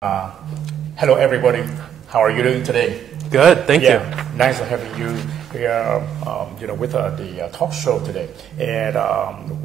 Uh, hello, everybody. How are you doing today? Good, thank yeah, you. nice having you here. Um, you know, with uh, the uh, talk show today, and um,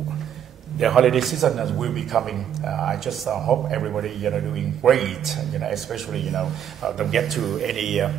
the holiday season will be coming. Uh, I just uh, hope everybody you know doing great. You know, especially you know uh, don't get to any uh,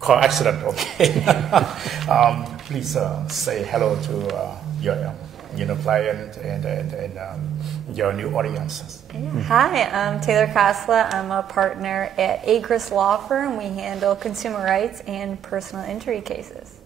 car accident. Okay. um, please uh, say hello to uh, your um, you know client and and, and um, your new audiences. Hi, I'm Taylor Kosla. I'm a partner at Agruss Law Firm. We handle consumer rights and personal injury cases.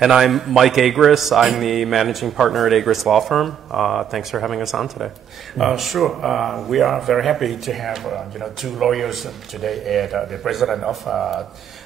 And I'm Mike Agruss. I'm the managing partner at Agruss Law Firm. Uh, thanks for having us on today. Uh, sure. Uh, we are very happy to have uh, you know two lawyers today and uh, the president of uh,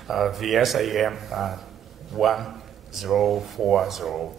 uh, VSAM uh, 1040,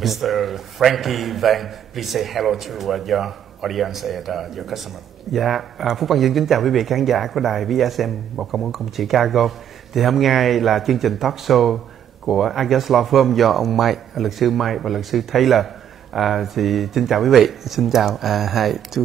Mr. Frankie Van. Please say hello to uh, your audience and uh, your customer. Dạ, à, Phúc Văn Dương kính chào quý vị khán giả của đài VSM 1040 Chicago. Thì hôm nay là chương trình talk show của Agus Law Firm do ông Mike, luật sư Mike và luật sư Taylor. À, thì xin chào quý vị. Xin chào. Uh, hi to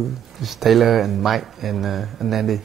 Taylor and Mike and, uh, and Andy.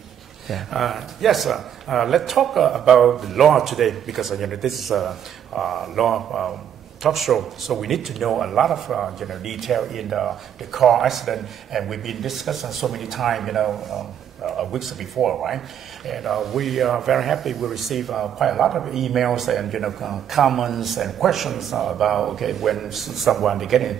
Yeah. Uh, yes, uh, uh, let's talk uh, about the law today because uh, you know this is a uh, law um, talk show, so we need to know a lot of uh, you know detail in the, the car accident, and we've been discussing so many times, you know. Um, uh, weeks before, right? And uh, we are very happy. We receive uh, quite a lot of emails and you know uh, comments and questions uh, about okay when someone they get in,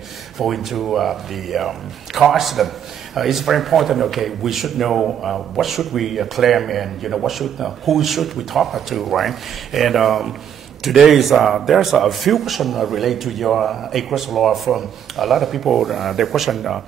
fall into uh, the um, car accident. Uh, it's very important. Okay, we should know uh, what should we uh, claim and you know what should uh, who should we talk to, right? And um, Today's uh, there's a few questions uh, related to your uh, Acres law firm. A lot of people uh, they question uh,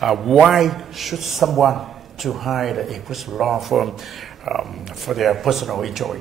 uh, why should someone to hire the Acres law firm um, for their personal injury?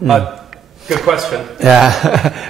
Uh, good question. Dạ,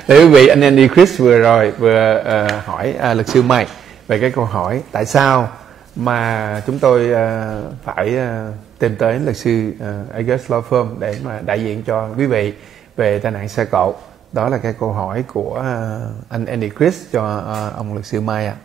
để quý vị anh Andy Chris vừa rồi vừa ờ, hỏi à, luật sư Mike về cái câu hỏi tại sao mà chúng tôi ờ, phải ờ, tìm tới luật sư uh, Agus Law Firm để mà đại diện cho quý vị về tai nạn xe cộ. Đó là cái câu hỏi của ờ, anh Andy Chris cho ờ, ông luật sư Mike ạ.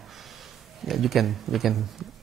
Yeah, you can you can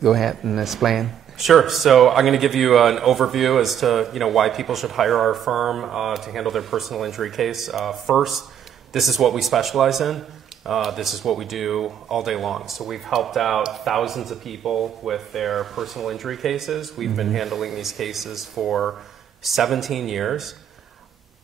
go ahead and explain. Sure. So I'm going to give you an overview as to you know why people should hire our firm uh, to handle their personal injury case. Uh, first, this is what we specialize in. Uh, this is what we do all day long. So we've helped out thousands of people with their personal injury cases. We've been handling these cases for 17 years.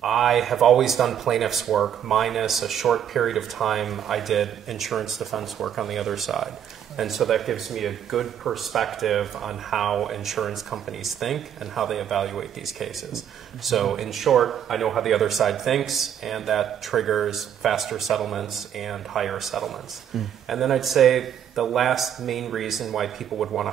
I have always done plaintiff's work, minus a short period of time I did insurance defense work on the other side. And so that gives me a good perspective on how insurance companies think and how they evaluate these cases. So, in short, I know how the other side thinks, and that triggers faster settlements and higher settlements. Hmm. And then I'd say the last main reason why people would want to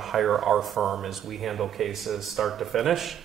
hire our firm is we handle cases start to finish.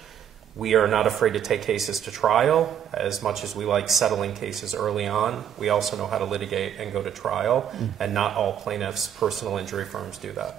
We are not afraid to take cases to trial. As much as we like settling cases early on. We also know how to litigate and go to trial, and not all plaintiffs' personal injury firms do that.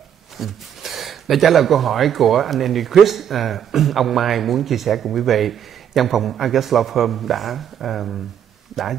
Để trả lời câu hỏi của anh Andy Chris, à, ông Mai muốn chia sẻ cùng quý vị. Văn phòng Agus Law Firm đã ờm, đã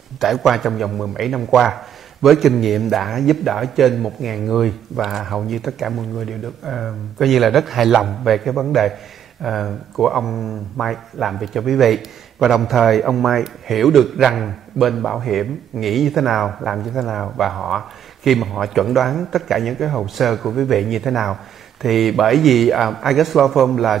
trải qua trong vòng 17 năm qua với kinh nghiệm đã giúp đỡ trên 1.000 người và hầu như tất cả mọi người đều được ờm, coi như là rất hài lòng về cái vấn đề Ờ, của ông Mai làm việc cho quý vị. Và đồng thời ông Mai hiểu được rằng bên bảo hiểm nghĩ như thế nào làm như thế nào và họ khi mà họ chuẩn đoán tất cả những cái hồ sơ của quý vị như thế nào thì bởi vì ờ, uh, Agus Law Firm là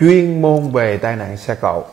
chuyên môn về tai nạn xe cộ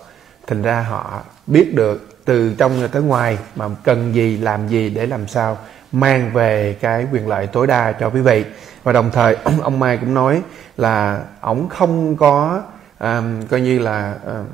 thành ra họ biết được từ trong tới ngoài mà cần gì làm gì để làm sao mang về cái quyền lợi tối đa cho quý vị. Và đồng thời ông, ông Mai cũng nói là ổng không có um, coi như là um,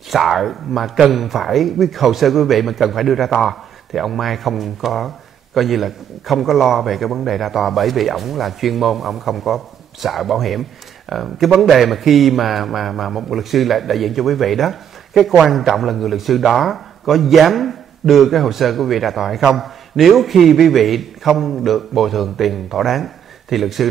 sợ mà cần phải quyết hồ sơ quý vị mà cần phải đưa ra tòa thì ông Mai không có coi như là không có lo về cái vấn đề ra tòa bởi vì ổng là chuyên môn ổng không có sợ bảo hiểm. Ờ, cái vấn đề mà khi mà mà mà một luật sư lại đại diện cho quý vị đó cái quan trọng là người luật sư đó có dám đưa cái hồ sơ của quý vị ra tòa hay không? Nếu khi quý vị không được bồi thường tiền thỏa đáng thì luật sư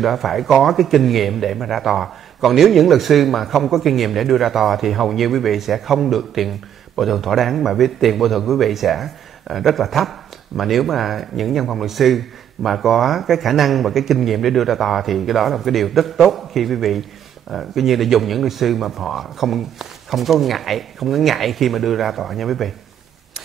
đó phải có cái kinh nghiệm để mà ra tòa còn nếu những luật sư mà không có kinh nghiệm để đưa ra tòa thì hầu như quý vị sẽ không được tiền bồi thường thỏa đáng mà với tiền bồi thường quý vị sẽ ờ, rất là thấp mà nếu mà những nhân phòng luật sư mà có cái khả năng và cái kinh nghiệm để đưa ra tòa thì cái đó là một cái điều rất tốt khi quý vị uh, cứ như là dùng những luật sư mà họ không không có ngại không có ngại khi mà đưa ra tòa nha quý vị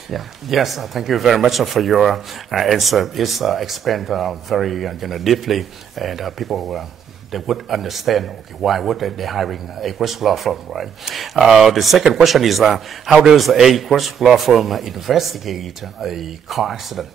Yeah. Yes, uh, thank you very much for your uh, answer. It's uh, explained uh, very uh, you know, deeply, and uh, people uh, they would understand okay, why would they, they're hiring Agruss law firm, right? Uh, the second question is uh, how does Agruss law firm investigate a car accident?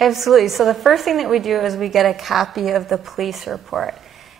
Absolutely. So the first thing that we do is we get a copy of the police report.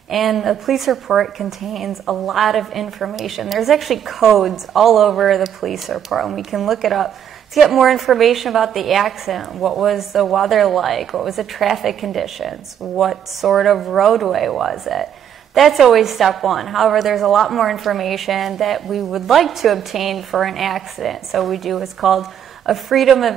And the police report contains a lot of information. There's actually codes all over the police report, and we can look it up to get more information about the accident. What was the weather like? What was the traffic conditions? What sort of roadway was it? That's always step one. However, there's a lot more information that we would like to obtain for an accident. So we do what's called a Freedom of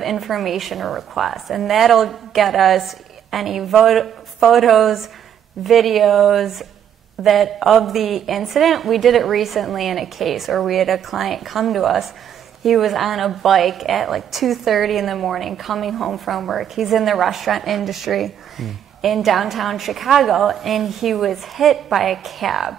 Information request, and that'll get us any photos, videos that of the incident. We did it recently in a case where we had a client come to us he was on a bike at like 2.30 in the morning coming home from work. He's in the restaurant industry mm. in downtown chicago and he was hit by a cab.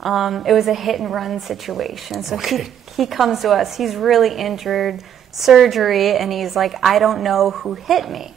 Um, it was a hit and run situation. So okay. he, he comes to us. He's really injured surgery and he's like i don't know who hit me.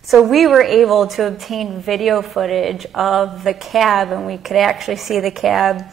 So we were able to obtain video footage of the cab and we could actually see the cab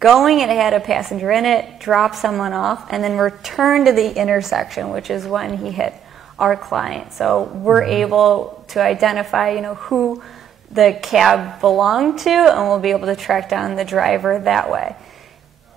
going, it had a passenger in it, drop someone off, and then return to the intersection, which is when he hit our client. So we're mm-hmm. able to identify, you know, who the cab belonged to, and we'll be able to track down the driver that way.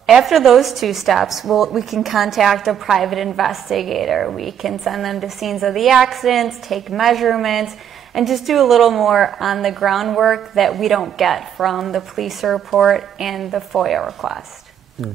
After those two steps, we'll, we can contact a private investigator. We can send them to scenes of the accidents, take measurements, and just do a little more on the groundwork that we don't get from the police report and the FOIA request. Ừ.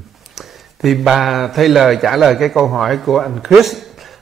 Thì bà Taylor trả lời cái câu hỏi của anh Chris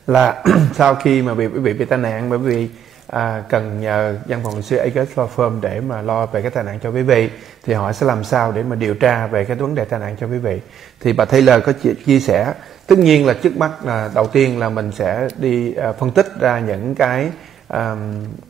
là sau khi mà bị bị bị tai nạn bởi vì à, cần nhờ văn phòng luật sư Agus Law Firm để mà lo về cái tai nạn cho quý vị thì họ sẽ làm sao để mà điều tra về cái vấn đề tai nạn cho quý vị thì bà Taylor có chia sẻ tất nhiên là trước mắt là đầu tiên là mình sẽ đi uh, phân tích ra những cái um,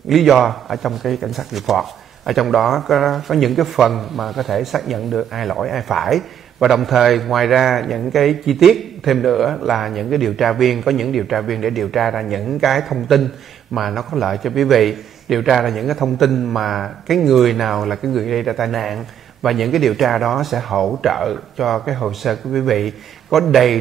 lý do ở trong cái cảnh sát report ở trong đó có có những cái phần mà có thể xác nhận được ai lỗi ai phải. Và đồng thời ngoài ra những cái chi tiết thêm nữa là những cái điều tra viên có những điều tra viên để điều tra ra những cái thông tin mà nó có lợi cho quý vị điều tra ra những cái thông tin mà cái người nào là cái người gây ra tai nạn và những cái điều tra đó sẽ hỗ trợ cho cái hồ sơ của quý vị có đầy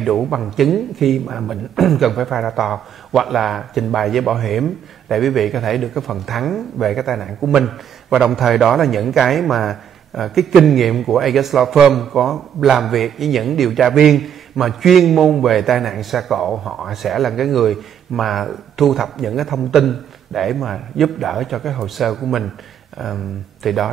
đủ bằng chứng khi mà mình cần phải pha ra tòa hoặc là trình bày với bảo hiểm để quý vị có thể được cái phần thắng về cái tai nạn của mình. Và đồng thời đó là những cái mà ờ, cái kinh nghiệm của Agus Law Firm có làm việc với những điều tra viên mà chuyên môn về tai nạn xe cộ họ sẽ là cái người mà thu thập những cái thông tin để mà giúp đỡ cho cái hồ sơ của mình. Um, thì đó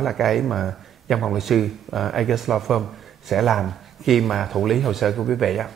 là cái mà văn phòng luật sư uh, Law Firm sẽ làm khi mà thụ lý hồ sơ của quý vị á.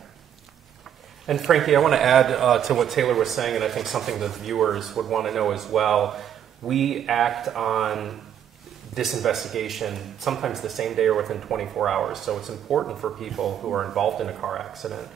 And Frankie, I want to add uh, to what Taylor was saying, and I think something the viewers would want to know as well. We act on this investigation sometimes the same day or within 24 hours. So it's important for people who are involved in a car accident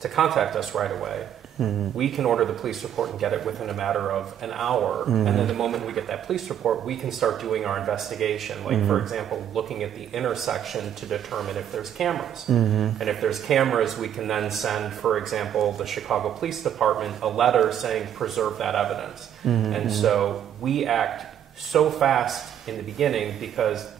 to contact us right away. Mm-hmm. We can order the police report and get it within a matter of an hour. Mm-hmm. And then the moment we get that police report, we can start doing our investigation. Like, mm-hmm. for example, looking at the intersection to determine if there's cameras. Mm-hmm. And if there's cameras, we can then send, for example, the Chicago Police Department a letter saying, preserve that evidence. Mm-hmm. And so we act so fast in the beginning because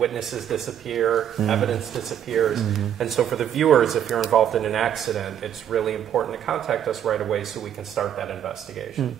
witnesses disappear, mm-hmm. evidence disappears. Mm-hmm. And so for the viewers, if you're involved in an accident, it's really important to contact us right away so we can start that investigation. Ừ.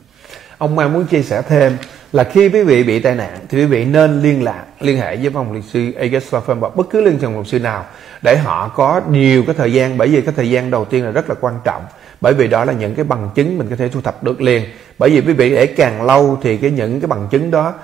Ông Mai muốn chia sẻ thêm là khi quý vị bị tai nạn thì quý vị nên liên lạc, liên hệ với phòng luật sư Agus Law Firm hoặc bất cứ liên phòng luật sư nào để họ có nhiều cái thời gian bởi vì cái thời gian đầu tiên là rất là quan trọng bởi vì đó là những cái bằng chứng mình có thể thu thập được liền bởi vì quý vị để càng lâu thì cái những cái bằng chứng đó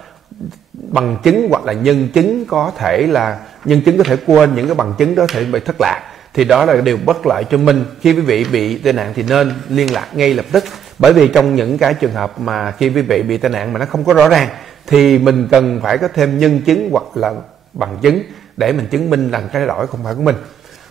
bằng chứng hoặc là nhân chứng có thể là nhân chứng có thể quên những cái bằng chứng đó thể bị thất lạc. Thì đó là điều bất lợi cho mình. Khi quý vị bị tai nạn thì nên liên lạc ngay lập tức. Bởi vì trong những cái trường hợp mà khi quý vị bị tai nạn mà nó không có rõ ràng thì mình cần phải có thêm nhân chứng hoặc là bằng chứng để mình chứng minh rằng cái lỗi không phải của mình.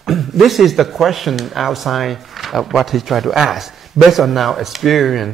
This is the question outside of what he tried to ask. Based on our experience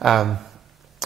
um,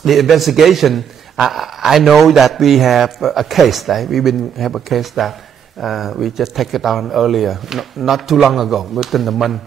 the investigation I, I know that we have a case, right? We been have a case that Uh, we just take it on earlier, not, not too long ago, within a month.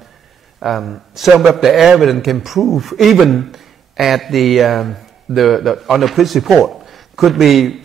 Um, some of the evidence can prove, even at the, um, the, the on the police report, could be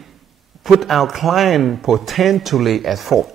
put our client potentially at fault.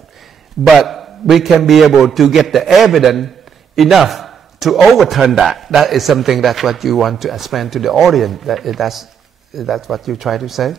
But we can be able to get the evidence enough to overturn that. That is something that's what you want to explain to the audience. That, that's, that's what you try to say?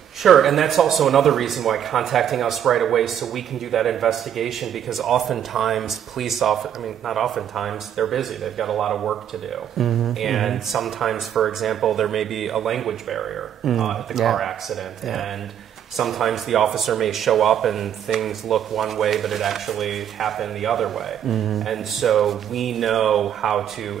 Sure, and that's also another reason why contacting us right away so we can do that investigation because oftentimes police often, I mean, not oftentimes, they're busy. They've got a lot of work to do. Mm-hmm, and mm-hmm. sometimes, for example, there may be a language barrier mm, uh, at the yeah. car accident. Yeah. And sometimes the officer may show up and things look one way, but it actually happened the other way. Mm-hmm. And so we know how to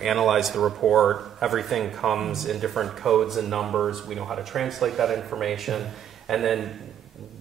analyze the report. Everything comes in different codes and numbers. We know how to translate that information. And then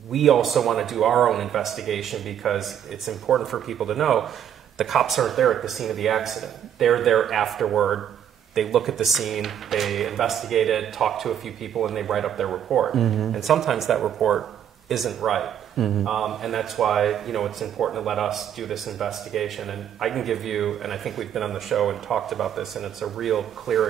we also want to do our own investigation because it's important for people to know the cops aren't there at the scene of the accident. They're there afterward they look at the scene, they investigate it, talk to a few people, and they write up their report. Mm-hmm. And sometimes that report isn't right. Mm-hmm. Um, and that's why you know it's important to let us do this investigation. And I can give you, and I think we've been on the show and talked about this, and it's a real clear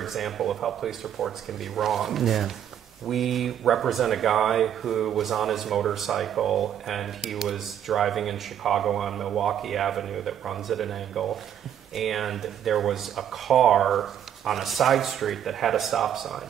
example of how police reports can be wrong. Yeah. We represent a guy who was on his motorcycle and he was driving in Chicago on Milwaukee Avenue that runs at an angle. And there was a car on a side street that had a stop sign,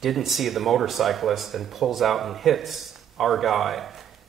didn't see the motorcyclist, and pulls out and hits our guy.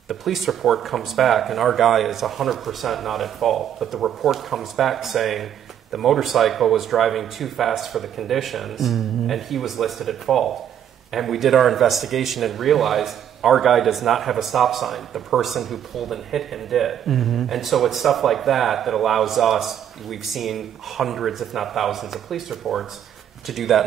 The police report comes back, and our guy is 100% not at fault, but the report comes back saying the motorcycle was driving too fast for the conditions, mm-hmm. and he was listed at fault. And we did our investigation and realized our guy does not have a stop sign. The person who pulled and hit him did. Mm-hmm. And so it's stuff like that that allows us, we've seen hundreds, if not thousands, of police reports to do that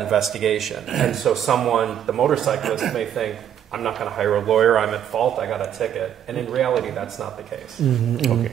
investigation. And so someone, the motorcyclist, may think, I'm not going to hire a lawyer, I'm at fault, I got a ticket. And in reality, that's not the case. Mm-hmm. mm-hmm. Okay.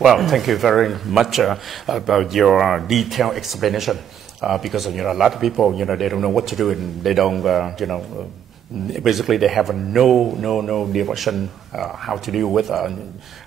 Well, thank you very much uh, about your uh, detailed explanation. Uh, because you know a lot of people, you know, they don't know what to do and they don't, uh, you know, basically they have no no no direction uh, how to deal with uh,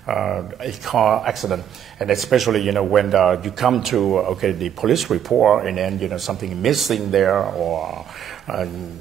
uh, a car accident. And especially you know when uh, you come to okay the police report and then you know something missing there or um,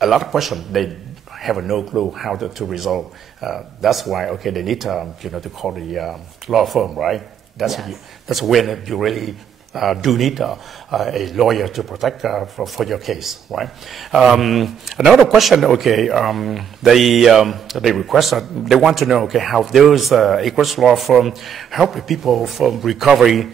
a lot of questions they have no clue how to, to resolve. Uh, that's why okay they need to, you know to call the um, law firm right? That's yes. you, that's when you really uh, do need uh, a lawyer to protect uh, for, for, your case, right? Um, another question, okay, um, they, um, they request, they want to know, okay, how those uh, Agruss law firm help people from recovery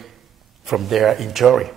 from their injury.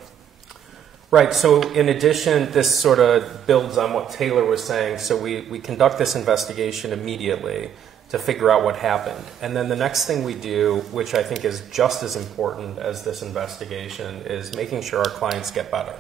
Right, so in addition, this sort of builds on what Taylor was saying. So we, we conduct this investigation immediately to figure out what happened. And then the next thing we do, which I think is just as important as this investigation, is making sure our clients get better.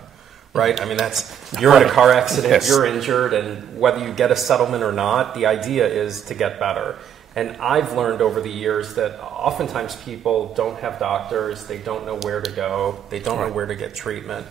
Right? I mean, that's you're in a car accident, yes. you're injured, and whether you get a settlement or not, the idea is to get better. And I've learned over the years that oftentimes people don't have doctors, they don't know where to go, they don't right. know where to get treatment,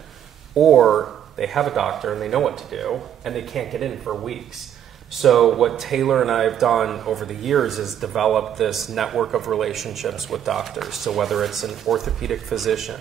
or they have a doctor and they know what to do, and they can't get in for weeks. So what Taylor and I have done over the years is develop this network of relationships with doctors. So whether it's an orthopedic physician,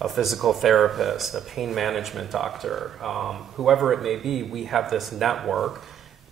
a physical therapist, a pain management doctor, um, whoever it may be, we have this network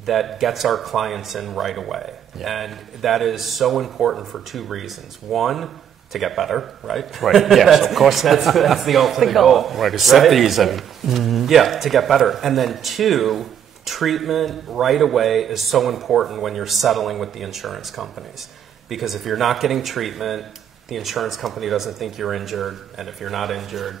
that gets our clients in right away. Yeah. And that is so important for two reasons. One, to get better, right? Right. Yes, of course. that's, that's the ultimate the goal. goal. Right. To set right? these. Mm-hmm. Yeah, to get better. And then two, treatment right away is so important when you're settling with the insurance companies. Because if you're not getting treatment, the insurance company doesn't think you're injured, and if you're not injured,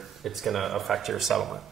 it's going to affect your settlement.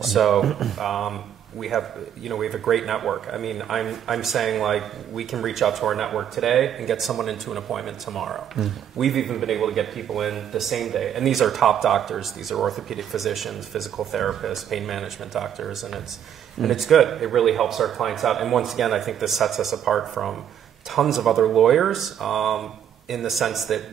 So um, we have, you know, we have a great network. I mean, I'm, I'm saying like we can reach out to our network today and get someone into an appointment tomorrow. Mm-hmm. We've even been able to get people in the same day, and these are top doctors. These are orthopedic physicians, physical therapists, pain management doctors, and it's and it's good. It really helps our clients out. And once again, I think this sets us apart from tons of other lawyers um, in the sense that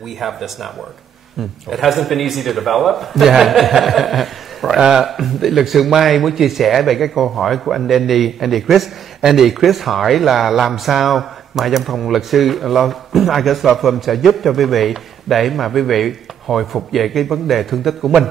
we have this network. Mm-hmm. It hasn't been easy to develop. Yeah. À, luật sư Mai muốn chia sẻ về cái câu hỏi của anh Andy, Andy Chris. Andy Chris hỏi là làm sao mà văn phòng luật sư Law, Argus Law Firm sẽ giúp cho quý vị để mà quý vị hồi phục về cái vấn đề thương tích của mình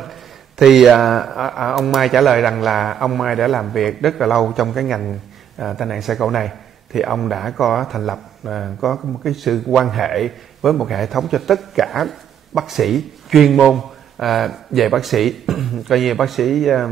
thì à, à, à, ông Mai trả lời rằng là ông Mai đã làm việc rất là lâu trong cái ngành à, tai nạn xe cộ này. Thì ông đã có thành lập à, có một cái sự quan hệ với một hệ thống cho tất cả bác sĩ chuyên môn à, về bác sĩ. Coi như bác sĩ à,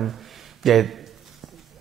về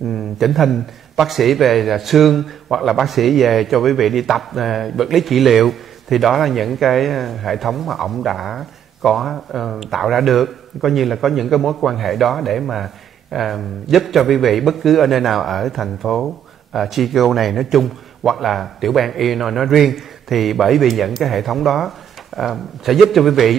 um, chỉnh hình bác sĩ về à, xương hoặc là bác sĩ về cho quý vị đi tập à, vật lý trị liệu. Thì đó là những cái à, hệ thống mà ông đã có uh, tạo ra được. Coi như là có những cái mối quan hệ đó để mà uh, giúp cho quý vị bất cứ ở nơi nào ở thành phố uh, Chicago này nói chung hoặc là tiểu bang Illinois nói riêng thì bởi vì những cái hệ thống đó uh, sẽ giúp cho quý vị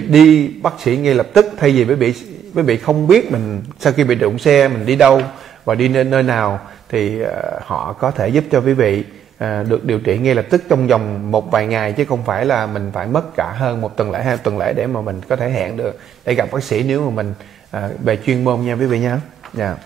đi bác sĩ ngay lập tức thay vì quý vị quý vị không biết mình sau khi bị đụng xe mình đi đâu và đi nơi nơi nào thì uh, họ có thể giúp cho quý vị à, được điều trị ngay lập tức trong vòng một vài ngày chứ không phải là mình phải mất cả hơn một tuần lễ hai tuần lễ để mà mình có thể hẹn được để gặp bác sĩ nếu mà mình à, về chuyên môn nha quý vị nha. Yeah.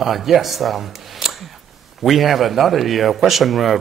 Uh, yes, um, we have another uh, question uh,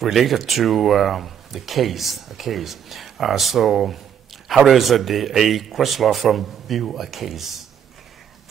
related to uh, the case. A case. Uh, so, how does a, a Chris from view a case?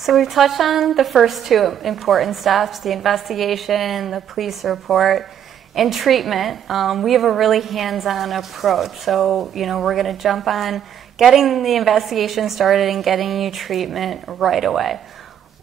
So we've touched on the first two important steps, the investigation, the police report, and treatment. Um, we have a really hands-on approach. So, you know, we're going to jump on getting the investigation started and getting you treatment right away.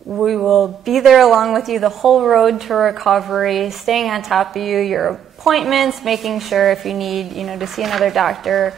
We will be there along with you the whole road to recovery, staying on top of you, your appointments, making sure if you need, you know, to see another doctor,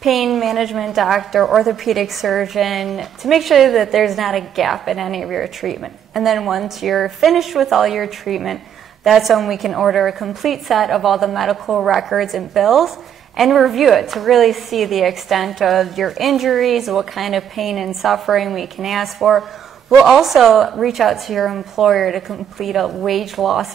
pain management doctor, orthopedic surgeon to make sure that there's not a gap in any of your treatment. And then once you're finished with all your treatment, that's when we can order a complete set of all the medical records and bills and review it to really see the extent of your injuries, what kind of pain and suffering we can ask for. We'll also reach out to your employer to complete a wage loss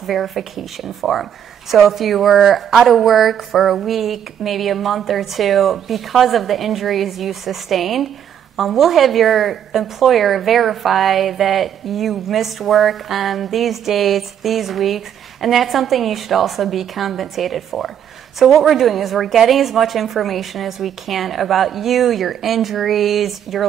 verification form. So if you were out of work for a week, maybe a month or two, because of the injuries you sustained, um, we'll have your employer verify that you missed work on these dates, these weeks, and that's something you should also be compensated for. So what we're doing is we're getting as much information as we can about you, your injuries, your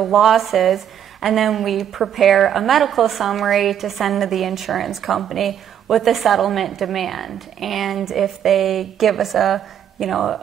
losses, and then we prepare a medical summary to send to the insurance company with the settlement demand. And if they give us a, you know,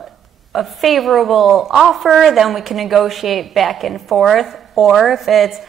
a favorable offer, then we can negotiate back and forth. Or if it's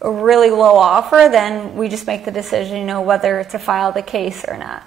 a really low offer, then we just make the decision, you know, whether to file the case or not.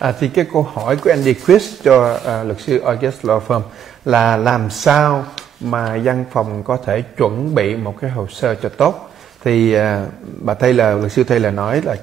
À, thì cái câu hỏi của Andy Chris cho uh, luật sư August Law Firm là làm sao mà văn phòng có thể chuẩn bị một cái hồ sơ cho tốt thì uh, bà Taylor luật sư Taylor nói là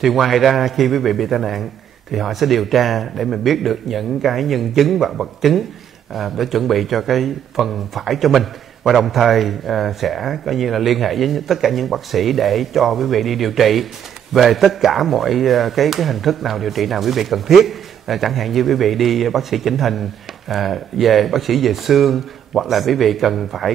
thì ngoài ra khi quý vị bị tai nạn thì họ sẽ điều tra để mình biết được những cái nhân chứng và vật chứng à, để chuẩn bị cho cái phần phải cho mình. Và đồng thời à, sẽ coi như là liên hệ với tất cả những bác sĩ để cho quý vị đi điều trị về tất cả mọi à, cái cái hình thức nào điều trị nào quý vị cần thiết. À, chẳng hạn như quý vị đi bác sĩ chỉnh hình à, về bác sĩ về xương hoặc là quý vị cần phải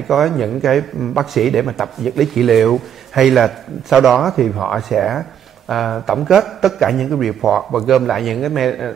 có những cái bác sĩ để mà tập vật lý trị liệu hay là sau đó thì họ sẽ à, tổng kết tất cả những cái report và gom lại những cái me, à,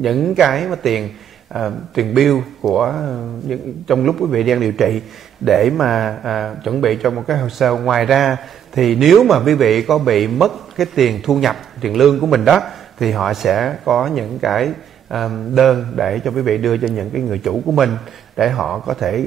những cái mà tiền à, tiền bill của à, những trong lúc quý vị đang điều trị để mà à, chuẩn bị cho một cái hồ sơ. Ngoài ra thì nếu mà quý vị có bị mất cái tiền thu nhập tiền lương của mình đó thì họ sẽ có những cái à, đơn để cho quý vị đưa cho những cái người chủ của mình để họ có thể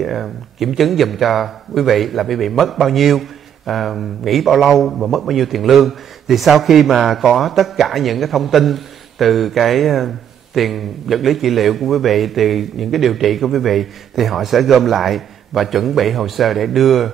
kiểm chứng dùm cho quý vị là quý vị mất bao nhiêu à, nghỉ bao lâu và mất bao nhiêu tiền lương. Thì sau khi mà có tất cả những cái thông tin từ cái à, tiền vật lý trị liệu của quý vị từ những cái điều trị của quý vị thì họ sẽ gom lại và chuẩn bị hồ sơ để đưa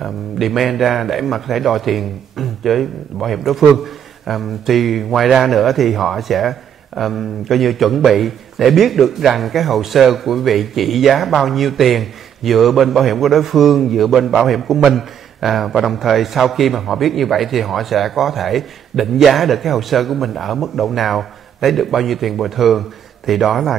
um, demand ra để mà có thể đòi tiền với bảo hiểm đối phương. Um, thì ngoài ra nữa thì họ sẽ um, coi như chuẩn bị để biết được rằng cái hồ sơ của quý vị trị giá bao nhiêu tiền dựa bên bảo hiểm của đối phương dựa bên bảo hiểm của mình à, và đồng thời sau khi mà họ biết như vậy thì họ sẽ có thể định giá được cái hồ sơ của mình ở mức độ nào lấy được bao nhiêu tiền bồi thường thì đó là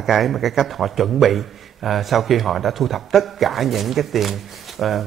cái mà cái cách họ chuẩn bị à, sau khi họ đã thu thập tất cả những cái tiền à,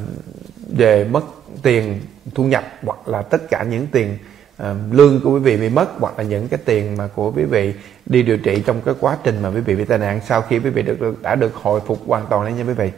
về mất tiền thu nhập hoặc là tất cả những tiền uh, lương của quý vị bị mất hoặc là những cái tiền mà của quý vị đi điều trị trong cái quá trình mà quý vị bị tai nạn sau khi quý vị được đã được hồi phục hoàn toàn đấy nha quý vị.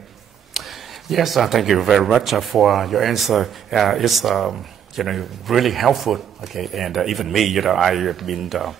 Yes, uh, thank you very much uh, for your answer. Uh, it's um, you know really helpful. Okay, and uh, even me, you know, I've been uh,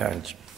uh,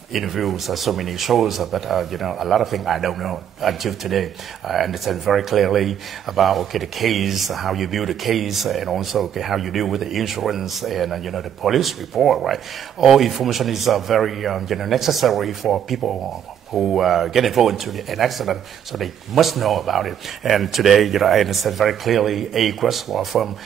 interviews uh, so many shows, uh, but uh, you know a lot of things I don't know until today. I understand very clearly about okay the case, how you build a case, and also okay how you deal with the insurance and uh, you know the police report. Right, all information is uh, very um, you know necessary for people who uh, get involved into an accident, so they must know about it. And today, you know, I understand very clearly Agruss law firm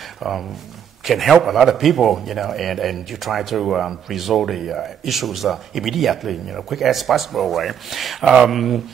um, can help a lot of people, you know, and, and you try to um, resolve the uh, issues uh, immediately, you know, quick as possible, right? Um,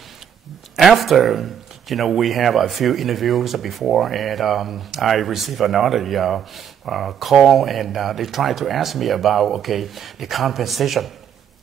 after, you know, we have a few interviews before, and um, I received another uh, uh call, and uh, they tried to ask me about, okay, the compensation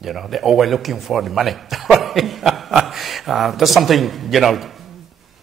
you know, they're always looking for the money. uh, that's something, you know,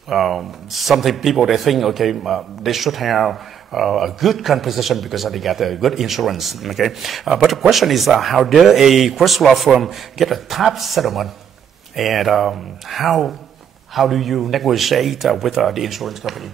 um, something people they think, okay, uh, they should have uh, a good composition because they get a good insurance. Okay, uh, but the question is, uh, how do Agruss law firm get a top settlement, and um, how how do you negotiate uh, with uh, the insurance company?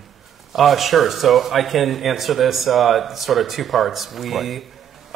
sure. So I can answer this sort of two parts. We. Right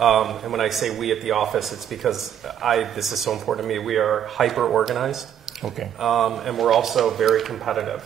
um, and when I say we at the office, it's because I this is so important to me. We are hyper organized. Okay. Um, and we're also very competitive.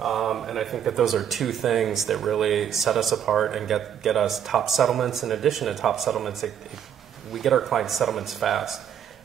Um, and I think that those are two things that really set us apart and get, get us top settlements. In addition to top settlements, it, it, we get our clients settlements fast.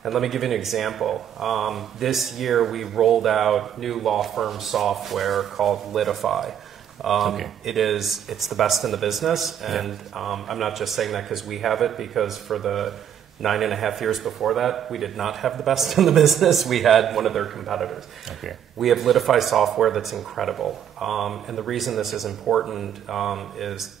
And let me give you an example. Um, this year, we rolled out new law firm software called Litify. Um, okay. It is, it's the best in the business, and yeah. um, I'm not just saying that because we have it, because for the nine and a half years before that, we did not have the best in the business. We had one of their competitors. Okay. We have Litify software that's incredible. Um, and the reason this is important um, is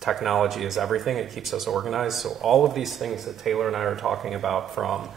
technology is everything. It keeps us organized. So all of these things that Taylor and I are talking about from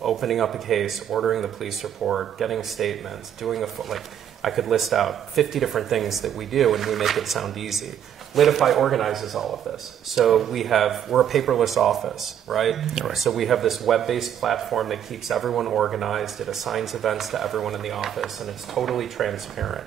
opening up a case, ordering the police report, getting statements, doing a, like, I could list out 50 different things that we do and we make it sound easy. Litify organizes all of this. So we have, we're a paperless office, right? right. So we have this web-based platform that keeps everyone organized. It assigns events to everyone in the office and it's totally transparent.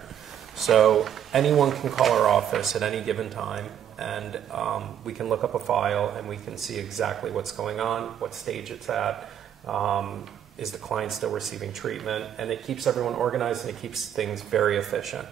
So anyone can call our office at any given time and um, we can look up a file and we can see exactly what's going on, what stage it's at, um, is the client still receiving treatment? And it keeps everyone organized and it keeps things very efficient.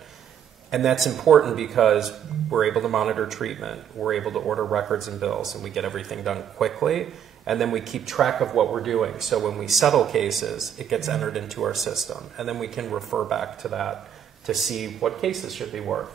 And that's important because we're able to monitor treatment, we're able to order records and bills, and we get everything done quickly. And then we keep track of what we're doing. So when we settle cases, it gets entered into our system. And then we can refer back to that to see what cases should be worth.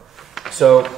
So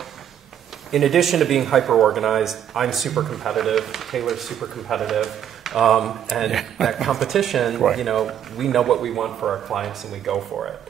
in addition to being hyper organized, I'm super competitive, Taylor's super competitive. Um, and yeah. that competition, right. you know, we know what we want for our clients and we go for it.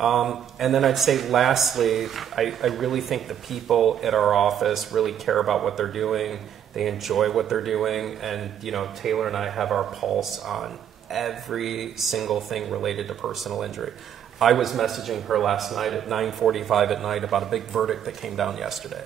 Um, and then I'd say, lastly, I, I, really think the people at our office really care about what they're doing. They enjoy what they're doing, and you know, Taylor and I have our pulse on every single thing related to personal injury. I was messaging her last night at 9:45 at night about a big verdict that came down yesterday,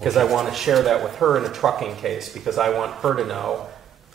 because oh, okay. I want to share that with her in a trucking case because I want her to know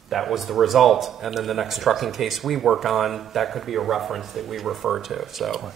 that was the result. And then the next trucking case we work on, that could be a reference that we refer to. So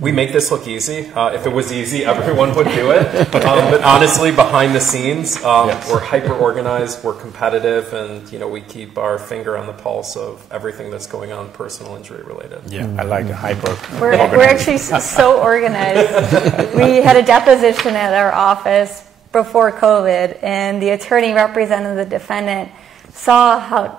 we make this look easy. Uh, if it was easy, everyone would do it. Um, but honestly, behind the scenes, um, yes. we're hyper organized, we're competitive, and you know we keep our finger on the pulse of everything that's going on, personal injury related. Yeah, I like the hyper. We're, we're actually so organized. we had a deposition at our office before COVID, and the attorney represented the defendant saw how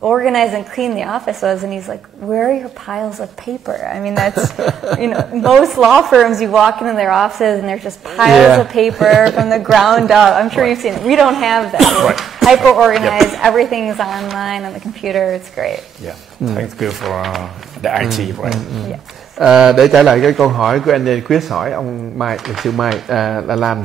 organized and clean the office was and he's like where are your piles of paper i mean that's you know most law firms you walk into their offices and there's just piles yeah. of paper from the ground up i'm sure right. you've seen it we don't have that right. hyper organized yep. everything's online on the computer it's great yeah mm. thanks good for uh, the IT mm. right mm. Mm. Yeah. À, để trả lời cái câu hỏi của anh Chris hỏi ông Mai, luật sư Mai à, là làm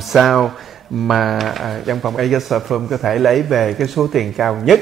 sao mà à, văn phòng Aegis Firm có thể lấy về cái số tiền cao nhất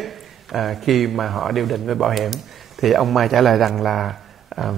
à, khi mà họ điều định với bảo hiểm. Thì ông Mai trả lời rằng là um,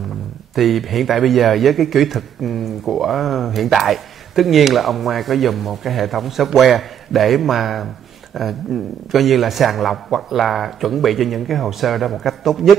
thì hiện tại bây giờ với cái kỹ thuật của hiện tại tất nhiên là ông Mai có dùng một cái hệ thống software để mà à, coi như là sàng lọc hoặc là chuẩn bị cho những cái hồ sơ đó một cách tốt nhất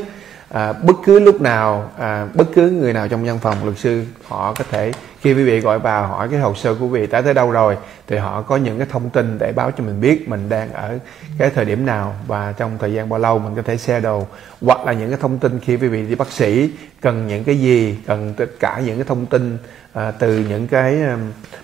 à, bất cứ lúc nào à, bất cứ người nào trong văn phòng luật sư họ có thể khi quý vị gọi vào hỏi cái hồ sơ của quý vị đã tới đâu rồi thì họ có những cái thông tin để báo cho mình biết mình đang ở cái thời điểm nào. Và trong thời gian bao lâu mình có thể xe đầu hoặc là những cái thông tin khi quý vị đi bác sĩ cần những cái gì cần tất cả những cái thông tin à, từ những cái um,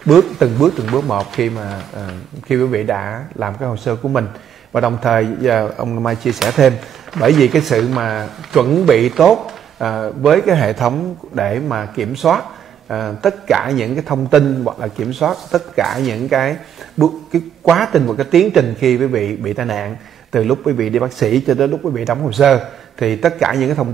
bước từng bước từng bước một khi mà à, khi quý vị đã làm cái hồ sơ của mình và đồng thời giờ ông Mai chia sẻ thêm bởi vì cái sự mà chuẩn bị tốt à, với cái hệ thống để mà kiểm soát à, tất cả những cái thông tin hoặc là kiểm soát tất cả những cái bước cái quá trình và cái tiến trình khi quý vị bị tai nạn từ lúc quý vị đi bác sĩ cho đến lúc quý vị đóng hồ sơ thì tất cả những cái thông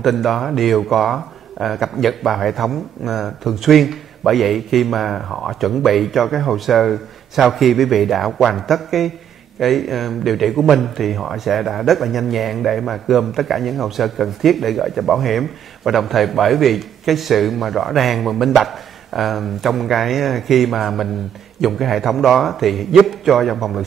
tin đó đều có à, cập nhật vào hệ thống à, thường xuyên. Bởi vậy khi mà họ chuẩn bị cho cái hồ sơ sau khi quý vị đã hoàn tất cái cái ờ, điều trị của mình thì họ sẽ đã rất là nhanh nhẹn để mà gom tất cả những hồ sơ cần thiết để gửi cho bảo hiểm. Và đồng thời bởi vì cái sự mà rõ ràng và minh bạch uh, trong cái ờ, khi mà mình dùng cái hệ thống đó thì giúp cho văn phòng luật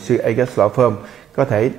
sư Aegis Law Firm có thể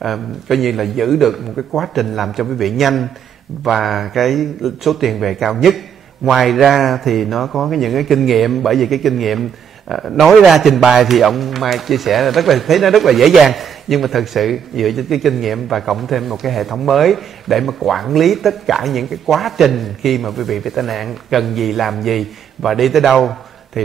um, coi như là giữ được một cái quá trình làm cho quý vị nhanh và cái số tiền về cao nhất. Ngoài ra thì nó có cái những cái kinh nghiệm bởi vì cái kinh nghiệm Ờ, nói ra trình bày thì ông mai chia sẻ là rất là thấy nó rất là dễ dàng. Nhưng mà thực sự dựa trên cái kinh nghiệm và cộng thêm một cái hệ thống mới để mà quản lý tất cả những cái quá trình khi mà quý vị bị tai nạn cần gì làm gì và đi tới đâu thì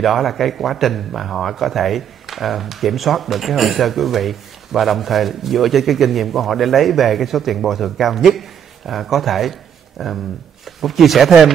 đó là cái quá trình mà họ có thể uh, kiểm soát được cái hồ sơ của quý vị. Và đồng thời dựa trên cái kinh nghiệm của họ để lấy về cái số tiền bồi thường cao nhất uh, có thể um, cũng chia sẻ thêm.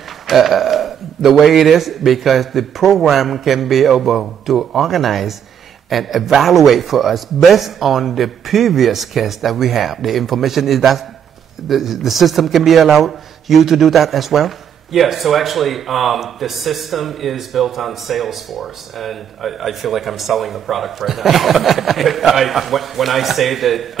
Uh, the way it is because the program can be able to organize and evaluate for us based on the previous case that we have. The information is that the, the system can be allowed you to do that as well? Yeah, so actually, um, the system is built on Salesforce, and I, I, feel like I'm selling the product right now. I, when, I say that,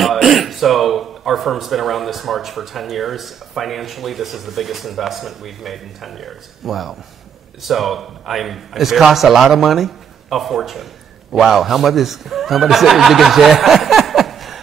uh, so our firm's been around this March for 10 years. Financially, this is the biggest investment we've made in 10 years. Wow. So I'm. I'm it's cost a lot of money? A fortune. Wow, how much is, how much is it you can share?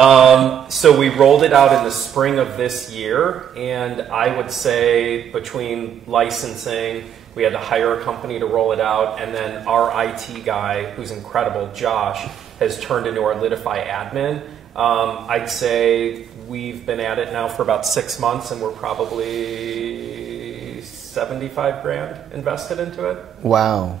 Um, so we rolled it out in the spring of this year, and I would say between licensing, we had to hire a company to roll it out, and then our IT guy, who's incredible, Josh, has turned into our Litify admin. Um, I'd say we've been at it now for about six months, and we're probably 75 grand invested into it. Wow.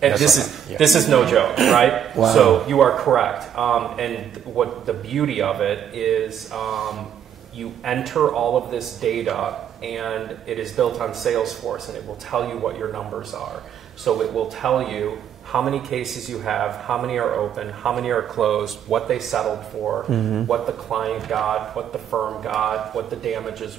And this is yeah. this is no joke, right? Wow. So you are correct. Um, and what the beauty of it is, um, you enter all of this data, and it is built on Salesforce, and it will tell you what your numbers are. So it will tell you how many cases you have, how many are open, how many are closed, what they settled for, mm-hmm. what the client got, what the firm got, what the damages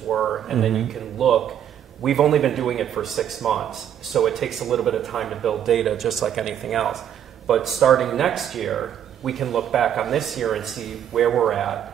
were, and mm-hmm. then you mm-hmm. can look We've only been doing it for six months, so it takes a little bit of time to build data just like anything else. But starting next year, we can look back on this year and see where we're at,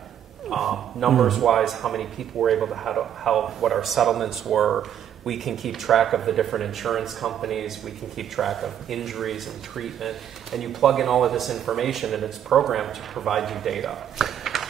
um, numbers mm-hmm. wise, how many people were able to help, what our settlements were. We can keep track of the different insurance companies. We can keep track of injuries and treatment. And you plug in all of this information, and it's programmed to provide you data.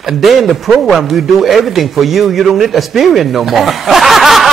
And then the program will do everything for you. You don't need experience no more.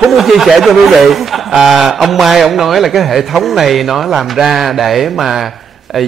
Cũng muốn chia sẻ cho quý vị à, ông Mai ông nói là cái hệ thống này nó làm ra để mà à,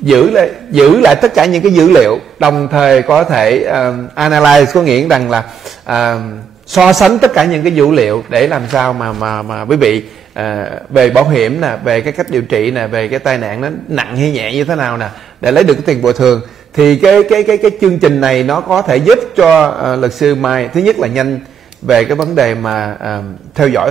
giữ lại giữ lại tất cả những cái dữ liệu đồng thời có thể uh, analyze có nghĩa rằng là uh, so sánh tất cả những cái dữ liệu để làm sao mà mà mà quý vị uh, về bảo hiểm nè về cái cách điều trị nè về cái tai nạn nó nặng hay nhẹ như thế nào nè để lấy được cái tiền bồi thường. Thì cái cái cái cái chương trình này nó có thể giúp cho uh, luật sư Mai thứ nhất là nhanh về cái vấn đề mà à, theo dõi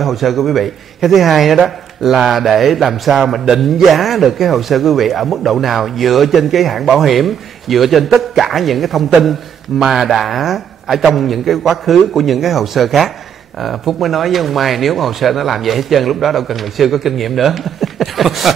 hồ sơ của quý vị. Cái thứ hai nữa đó là để làm sao mà định giá được cái hồ sơ quý vị ở mức độ nào dựa trên cái hãng bảo hiểm dựa trên tất cả những cái thông tin mà đã ở trong những cái quá khứ của những cái hồ sơ khác. À, phúc mới nói với ông mai nếu hồ sơ nó làm vậy hết trơn lúc đó đâu cần luật sư có kinh nghiệm nữa.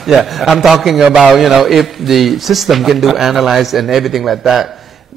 Yeah I'm talking about you know if the system can do analyze and everything like that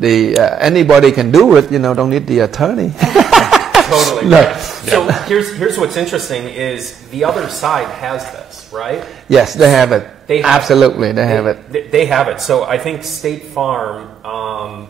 the uh, anybody can do it you know don't need the attorney. totally. No. So here's here's what's interesting is the other side has this, right? Yes, they have it. They have, Absolutely, they have it. They, have it. So I think State Farm, um,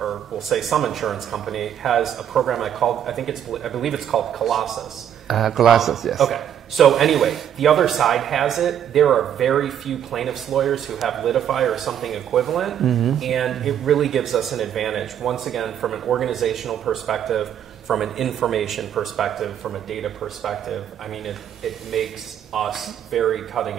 or we'll say some insurance company, has a program I called. I think it's. I believe it's called Colossus. Uh, Colossus, yes. Okay. So anyway, the other side has it. There are very few plaintiffs' lawyers who have Litify or something equivalent, Mm-hmm. and it really gives us an advantage. Once again, from an organizational perspective, from an information perspective, from a data perspective, I mean, it, it makes us very cutting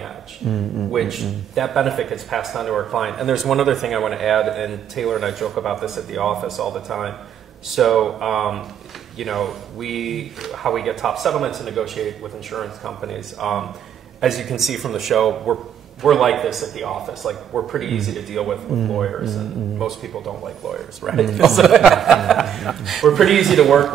edge, Mm-hmm. which that benefit gets passed on to our client. And there's one other thing I want to add, and Taylor and I joke about this at the office all the time. So, um, you know, we how we get top settlements and negotiate with insurance companies. Um, as you can see from the show, we're we're like this at the office. Like we're pretty easy to deal with with lawyers, and most people don't like lawyers, right? So, we're pretty easy to work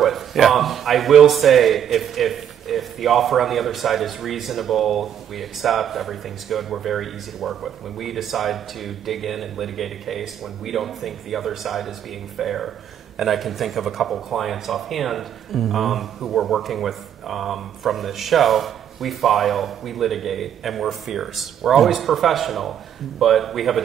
with. Yeah. Um, I will say if if if the offer on the other side is reasonable, we accept, everything's good, we're very easy to work with. When we decide to dig in and litigate a case, when we don't think the other side is being fair, and I can think of a couple clients offhand um, who we're working with um, from this show, we file, we litigate, and we're fierce. We're always professional, but we have a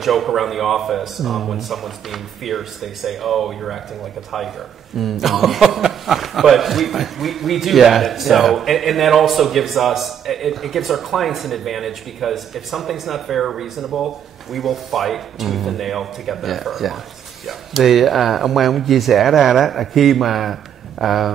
joke around the office um, when mm-hmm. someone's being fierce, they say, Oh, you're acting like a tiger. Mm. Um, but we, we, we do Yeah, that. And so, and, and that also gives us, it, it gives our clients an advantage because if something's not fair or reasonable, we will fight tooth mm. and nail to get that Yeah, for our yeah. clients. Yeah. thì à, ông Mai cũng chia sẻ ra đó là khi mà à,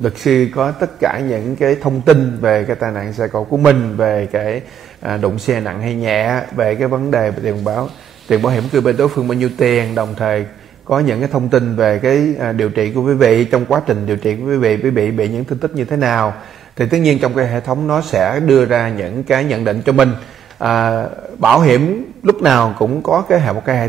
luật sư có tất cả những cái thông tin về cái tai nạn xe cộ của mình về cái à, đụng xe nặng hay nhẹ về cái vấn đề về tiền bảo tiền bảo hiểm của bên đối phương bao nhiêu tiền. Đồng thời có những cái thông tin về cái à, điều trị của quý vị. Trong quá trình điều trị của quý vị quý vị bị những thương tích như thế nào thì tất nhiên trong cái hệ thống nó sẽ đưa ra những cái nhận định cho mình. À, bảo hiểm lúc nào cũng có cái hệ một cái hệ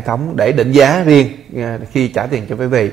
thống để định giá riêng à, khi trả tiền cho quý vị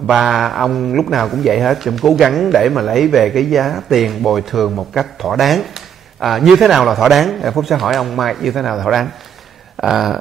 và ông lúc nào cũng vậy hết cũng cố gắng để mà lấy về cái giá tiền bồi thường một cách thỏa đáng. À, như thế nào là thỏa đáng? À, Phúc sẽ hỏi ông mai như thế nào là thỏa đáng. Uh,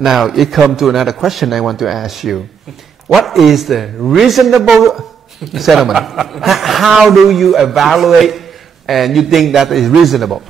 now it come to another question I want to ask you. What is the reasonable settlement? How do you evaluate and you think that is reasonable?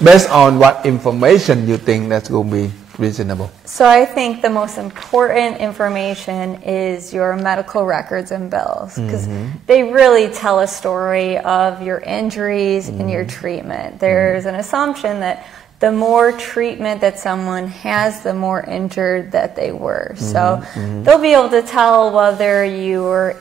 Based on what information you think that's going to be? Reasonable. So I think the most important information is your medical records and bills because mm-hmm. they really tell a story of your injuries and your mm-hmm. treatment. There's an assumption that the more treatment that someone has, the more injured that they were. Mm-hmm. So they'll be able to tell whether you were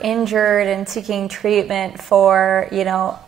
injured and seeking treatment for, you know,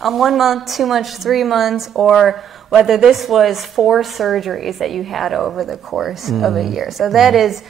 um, one month, two months, three months, or whether this was four surgeries that you had over the course of a mm. year. So that mm. is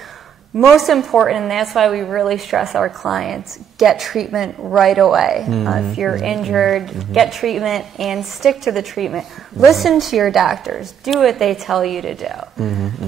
most important, and that's why we really stress our clients get treatment right away. Uh, mm-hmm. if you're mm-hmm. injured, mm-hmm. get treatment and stick to the treatment. Listen to your doctors, do what they tell you to do.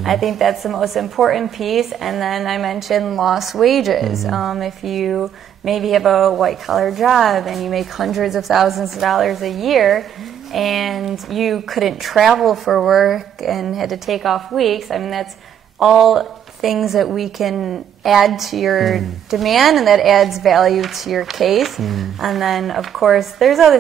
I think that's the most important piece. And then I mentioned lost wages. Um, if you maybe have a white collar job and you make hundreds of thousands of dollars a year and you couldn't travel for work and had to take off weeks, I mean, that's all things that we can add to your hmm. demand and that adds value to your case. Hmm. And then, of course, there's other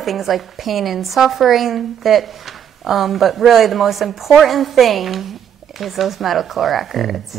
things like pain and suffering that, um, but really the most important thing is those medical hmm. records.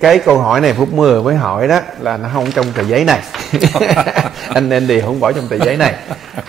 Cái câu hỏi này phúc mưa mới hỏi đó là nó không trong tờ giấy này. Anh Andy không bỏ trong tờ giấy này.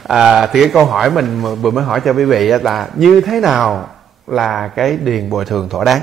À, thì cái câu hỏi mình vừa mới hỏi cho quý vị là như thế nào là cái điền bồi thường thỏa đáng?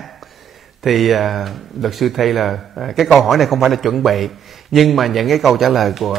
Thì à, luật sư Taylor à, cái câu hỏi này không phải là chuẩn bị nhưng mà những cái câu trả lời của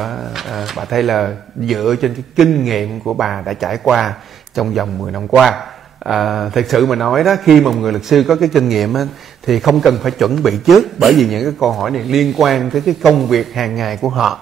à, bà Taylor dựa trên cái kinh nghiệm của bà đã trải qua trong vòng 10 năm qua à, thực sự mà nói đó khi mà một người luật sư có cái kinh nghiệm á, thì không cần phải chuẩn bị trước bởi vì những cái câu hỏi này liên quan tới cái công việc hàng ngày của họ.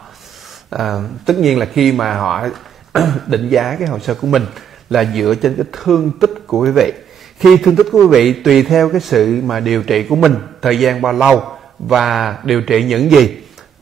À, tất nhiên là khi mà họ định giá cái hồ sơ của mình là dựa trên cái thương tích của quý vị. Khi thương tích của quý vị tùy theo cái sự mà điều trị của mình thời gian bao lâu và điều trị những gì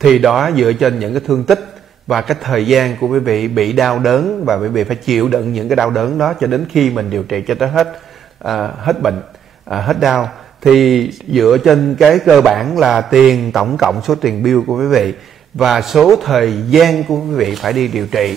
thì đó dựa trên những cái thương tích và cái thời gian của quý vị bị đau đớn và quý vị phải chịu đựng những cái đau đớn đó cho đến khi mình điều trị cho tới hết à, hết bệnh à, hết đau. Thì dựa trên cái cơ bản là tiền tổng cộng số tiền bill của quý vị và số thời gian của quý vị phải đi điều trị.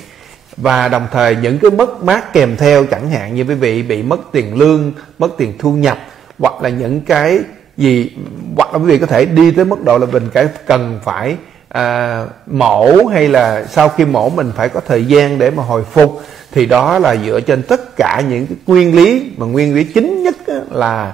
Và đồng thời những cái mất mát kèm theo chẳng hạn như quý vị bị mất tiền lương mất tiền thu nhập hoặc là những cái gì hoặc là quý vị có thể đi tới mức độ là mình cái cần phải à, mổ hay là sau khi mổ mình phải có thời gian để mà hồi phục thì đó là dựa trên tất cả những cái nguyên lý mà nguyên lý chính nhất là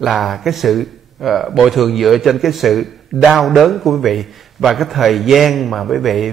là cái sự uh, bồi thường dựa trên cái sự đau đớn của quý vị và cái thời gian mà quý vị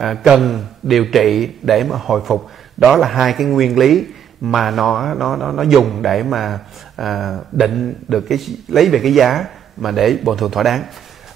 uh, cần điều trị để mà hồi phục đó là hai cái nguyên lý mà nó nó nó nó dùng để mà uh, định được cái lấy về cái giá mà để bồi thường thỏa đáng.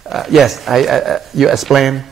Uh, yes, I, I, you explain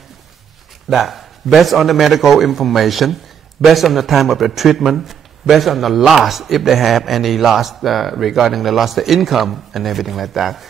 that based on the medical information, based on the time of the treatment, based on the loss, if they have any loss uh, regarding the loss of income and everything like that.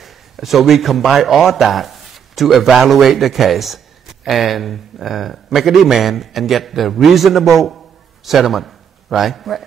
So we combine all that to evaluate the case and uh, make a demand and get the reasonable settlement, right? Right.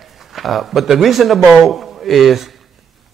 Uh, but the reasonable is,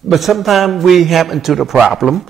but sometimes we have into the problem,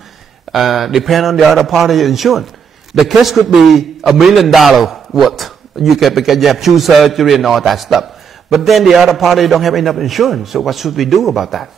uh, depend on the other party insurance. The case could be a million dollar worth. You can because you have two surgery and all that stuff. But then the other party don't have enough insurance. So what should we do about that?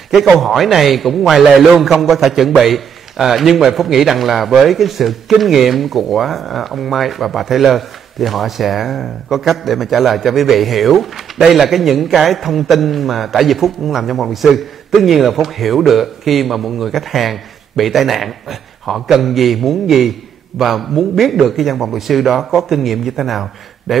Cái câu hỏi này cũng ngoài lề luôn không có phải chuẩn bị. À, nhưng mà Phúc nghĩ rằng là với cái sự kinh nghiệm của à, ông Mike và bà Taylor thì họ sẽ có cách để mà trả lời cho quý vị hiểu đây là cái những cái thông tin mà tại vì phúc cũng làm trong phòng luật sư tất nhiên là phúc hiểu được khi mà một người khách hàng bị tai nạn họ cần gì muốn gì và muốn biết được cái văn phòng luật sư đó có kinh nghiệm như thế nào để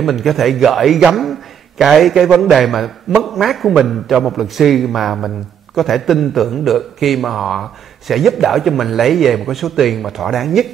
mình có thể gửi gắm cái cái vấn đề mà mất mát của mình cho một luật sư mà mình có thể tin tưởng được khi mà họ sẽ giúp đỡ cho mình lấy về một cái số tiền mà thỏa đáng nhất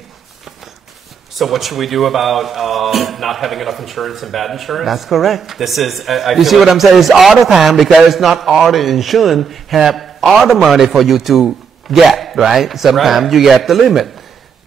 So what should we do about uh, not having enough insurance and bad insurance? That's correct. This is. I, I You see what like- I'm saying? It's all the time because not all the insurance have all the money for you to get, right? Sometimes Right. you get the limit.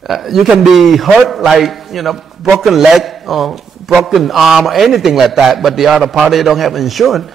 Uh, you can be hurt like, you know, broken leg or broken arm or anything like that, but the other party don't have insurance.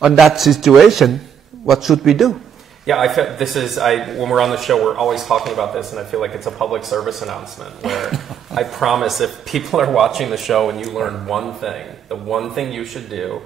On that situation, what should we do? Yeah, I feel this is I when we're on the show, we're always talking about this, and I feel like it's a public service announcement where I promise if people are watching the show and you learn one thing, the one thing you should do,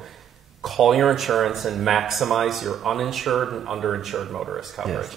call your insurance and maximize your uninsured and underinsured motorist coverage.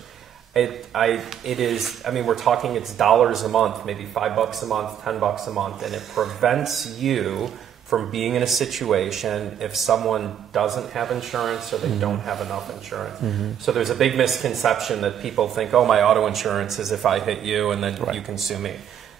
It I it is I mean we're talking it's dollars a month, maybe five bucks a month, ten bucks a month, and it prevents you from being in a situation if someone doesn't have insurance or they mm-hmm. don't have enough insurance. Mm-hmm. So there's a big misconception that people think, oh, my auto insurance is if I hit you and then you can sue me.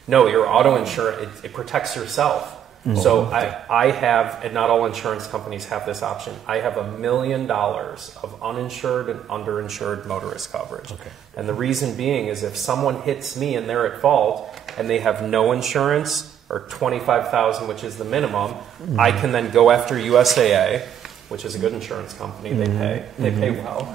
No, your auto insurance it, it protects yourself. So oh. I, I have, and not all insurance companies have this option. I have a million dollars of uninsured and underinsured motorist coverage. Okay. And the reason being is if someone hits me and they're at fault and they have no insurance or 25,000 which is the minimum, I mm-hmm. can then go after USAA, which is a good insurance company. They mm-hmm. pay. They mm-hmm. pay well.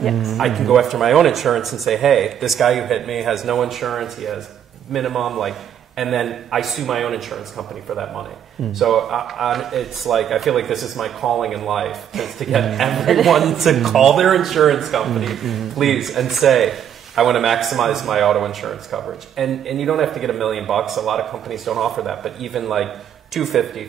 Yes. I can go after my own insurance and say, "Hey, this guy who hit me has no insurance. He has minimum like." And then I sue my own insurance company for that money. Hmm. So I, I, it's like I feel like this is my calling in life is to get hmm. everyone to hmm. call their insurance company, please, and say, I want to maximize my auto insurance coverage. And and you don't have to get a million bucks. A lot of companies don't offer that, but even like 250,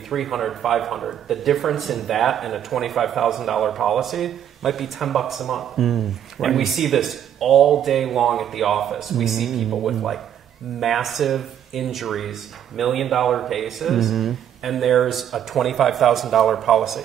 300, 500, the difference in that and a $25,000 policy might be 10 bucks a month. And we see this all day long at the office. We see people with like massive injuries, million dollar cases, and there's a $25,000 policy.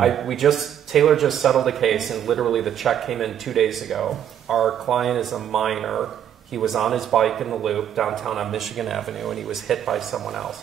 I, we just Taylor just settled a case, and literally the check came in two days ago. Our client is a minor. He was on his bike in the loop downtown on Michigan Avenue, and he was hit by someone else.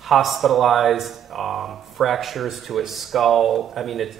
Hospitalized, um, fractures to his skull. I mean, it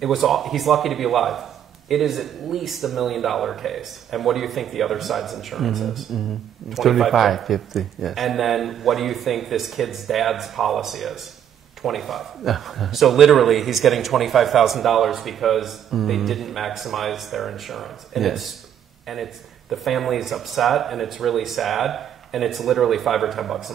it was all, he's lucky to be alive. It is at least a million dollar case. And what do you think the other side's insurance mm-hmm, is? Mm-hmm. 25, 50, yes. And then what do you think this kid's dad's policy is? 25. so literally he's getting $25,000 because they mm-hmm. didn't maximize their insurance. And Yes. it's and it's the family is upset and it's really sad and it's literally 5 or 10 bucks a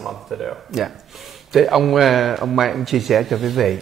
month to do. Dạ. Thế ông ông Mai ông chia sẻ cho quý vị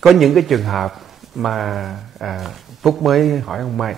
có những cái trường hợp mà à, Phúc mới hỏi ông Mai.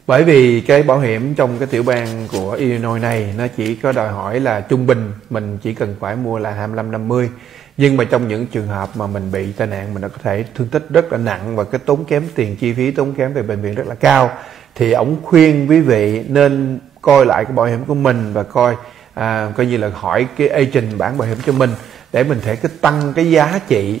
Bởi vì cái bảo hiểm trong cái tiểu bang của Illinois này nó chỉ có đòi hỏi là trung bình mình chỉ cần phải mua là 25 50 nhưng mà trong những trường hợp mà mình bị tai nạn mình đã có thể thương tích rất là nặng và cái tốn kém tiền chi phí tốn kém về bệnh viện rất là cao thì ông khuyên quý vị nên coi lại cái bảo hiểm của mình và coi à, coi như là hỏi cái agent bản bảo hiểm cho mình để mình thể cái tăng cái giá trị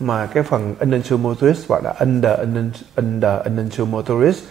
mà cái phần uninsured motorist hoặc là under under uninsured motorist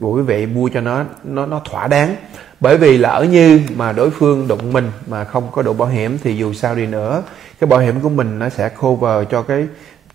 của quý vị mua cho nó nó nó thỏa đáng. Bởi vì lỡ như mà đối phương đụng mình mà không có độ bảo hiểm thì dù sao đi nữa cái bảo hiểm của mình nó sẽ cover cho cái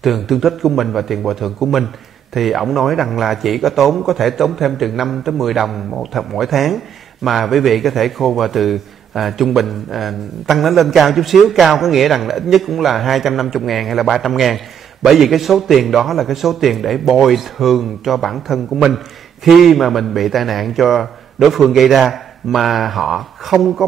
tiền tương tích của mình và tiền bồi thường của mình. Thì ổng nói rằng là chỉ có tốn có thể tốn thêm từ 5 tới 10 đồng một mỗi tháng mà quý vị có thể cover từ à, trung bình à, tăng nó lên cao chút xíu. Cao có nghĩa rằng là ít nhất cũng là 250 ngàn hay là 300 ngàn bởi vì cái số tiền đó là cái số tiền để bồi thường cho bản thân của mình khi mà mình bị tai nạn cho đối phương gây ra mà họ không có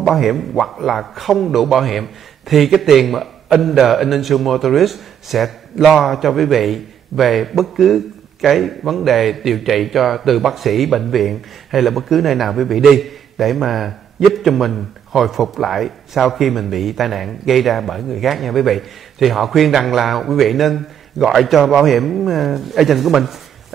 bảo hiểm hoặc là không đủ bảo hiểm, thì cái tiền mà under insurance motorist sẽ lo cho quý vị về bất cứ cái vấn đề điều trị cho từ bác sĩ, bệnh viện hay là bất cứ nơi nào quý vị đi để mà giúp cho mình hồi phục lại sau khi mình bị tai nạn gây ra bởi người khác nha quý vị. Thì họ khuyên rằng là quý vị nên gọi cho bảo hiểm uh, agent của mình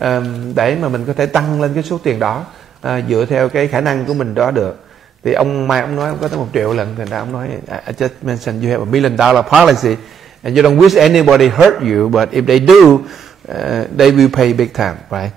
uh, để mà mình có thể tăng lên cái số tiền đó uh, dựa theo cái khả năng của mình đó được. Thì ông mai ông nói ông có tới một triệu lần thì ra ông nói I just mentioned you have a million dollar policy and you don't wish anybody hurt you but if they do uh, they will pay big time. Right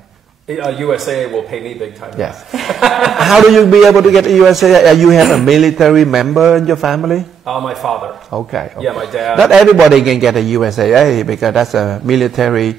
Uh, USAA will pay me big time. Yes. How do you be able to get a USAA? Uh, you have a military member in your family? Uh, my father. Okay, okay. Yeah, my dad. Not everybody can get a USAA because that's a military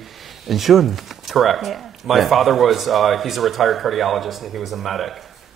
insurance. Correct. Yeah. My Yeah. father was, uh, he's a retired cardiologist and he was a medic.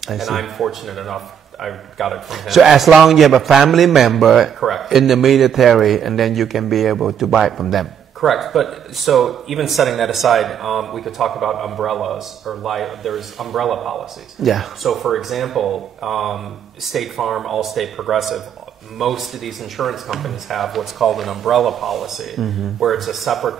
I and see. I'm fortunate enough, I got it from him. So as long as you have a family member Correct. in the military, and then you can be able to buy it from them. Correct. But so even setting that aside, um, we could talk about umbrellas or li- there's umbrella policies. Yeah. So for example, um, State Farm, Allstate, Progressive, most of these insurance companies have what's called an umbrella policy, where it's a separate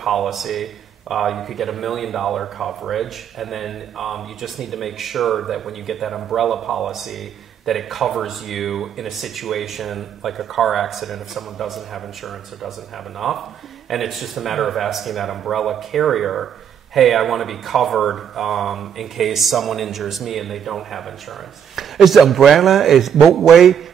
policy. Uh, you could get a million dollar coverage, and then um, you just need to make sure that when you get that umbrella policy, that it covers you in a situation like a car accident if someone doesn't have insurance or doesn't have enough. And it's just a matter of asking that umbrella carrier, hey, I want to be covered um, in case someone injures me and they don't have insurance. The umbrella is both way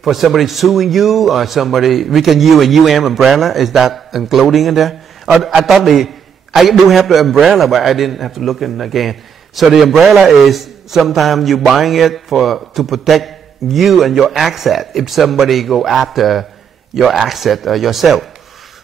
for somebody suing you or somebody we can use a UM umbrella? Is that including in there? I thought the I do have the umbrella, but I didn't have to look in again. So the umbrella is sometimes you buying it for to protect you and your asset if somebody go after your asset or yourself.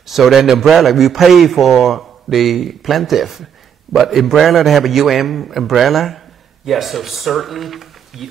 So then the umbrella will pay for the plaintiff, but umbrella they have a UM umbrella. Yeah, so certain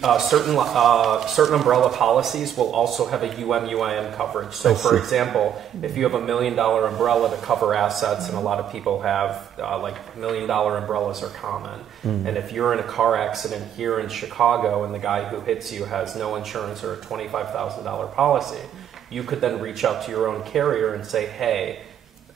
uh, certain uh, certain umbrella policies will also have a UM UIM coverage. So, for example, if you have a million dollar umbrella to cover assets, and a lot of people have uh, like million dollar umbrellas are common, and if you're in a car accident here in Chicago and the guy who hits you has no insurance or a twenty five thousand dollar policy, you could then reach out to your own carrier and say, hey.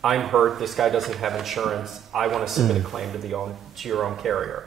I'm hurt. This guy doesn't have insurance. I want to submit a claim to the own to your own carrier.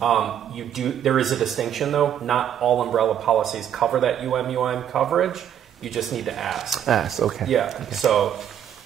Um, you do. There is a distinction, though. Not all umbrella policies cover that UMUM coverage. You just need to ask. Ask. okay. Yeah. So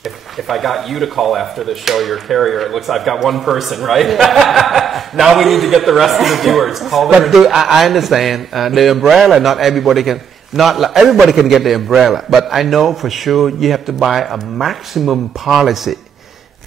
if, if I got you to call after the show your carrier, it looks I've got one person, right? now we need to get the rest of the viewers. Call But do, I, I understand uh, the umbrella. Not everybody can. Not like, everybody can get the umbrella, but I know for sure you have to buy a maximum policy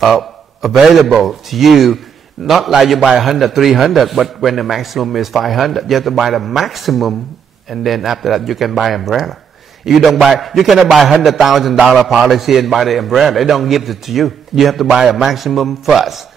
uh, available to you. Not like you buy 100, 300, but when the maximum is 500, you have to buy the maximum, and then after that you can buy umbrella. You don't buy, you cannot buy hundred thousand dollar policy and buy the umbrella. They don't give it to you. You have to buy a maximum first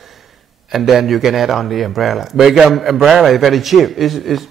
and then you can add on the umbrella. Because umbrella is very cheap. It's, it's,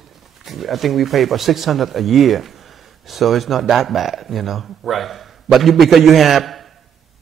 I think we pay for 600 a year, so it's not that bad, you know. right. But you, because you have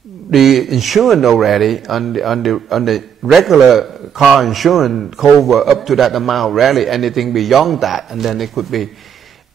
the insurance already on the on the on the regular car insurance cover up to that amount, rarely anything beyond that, and then it could be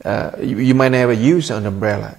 uh, you, you might never use an umbrella.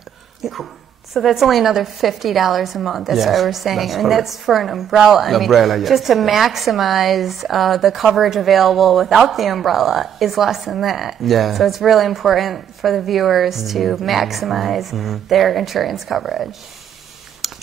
So that's only another fifty dollars a month. That's Yes, what we're saying, and correct. that's for an umbrella. I The mean, umbrella, yes, just to yeah. maximize uh, the coverage available without the umbrella is less than that. Yeah. Mm-hmm. So it's really important for the viewers to maximize their insurance coverage.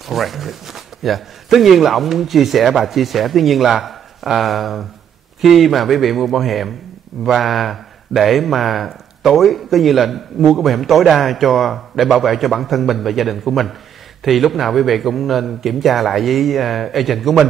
Correct. Dạ. Tất nhiên là ông muốn chia sẻ bà chia sẻ tất nhiên là à, khi mà quý vị mua bảo hiểm và để mà tối coi như là mua cái bảo hiểm tối đa cho để bảo vệ cho bản thân mình và gia đình của mình. Thì lúc nào quý vị cũng nên kiểm tra lại với uh, agent của mình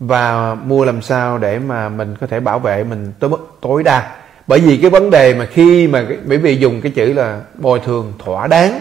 và mua làm sao để mà mình có thể bảo vệ mình tới mức tối đa. Bởi vì cái vấn đề mà khi mà quý vị dùng cái chữ là bồi thường thỏa đáng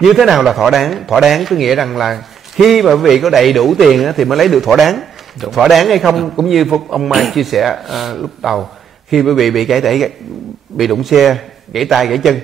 như thế nào là thỏa đáng? Thỏa đáng có nghĩa rằng là khi mà quý vị có đầy đủ tiền thì mới lấy được thỏa đáng. Đúng. thỏa đáng hay không cũng như ông Mai chia sẻ à, lúc đầu khi quý vị bị gãy tay bị đụng xe gãy tay gãy chân.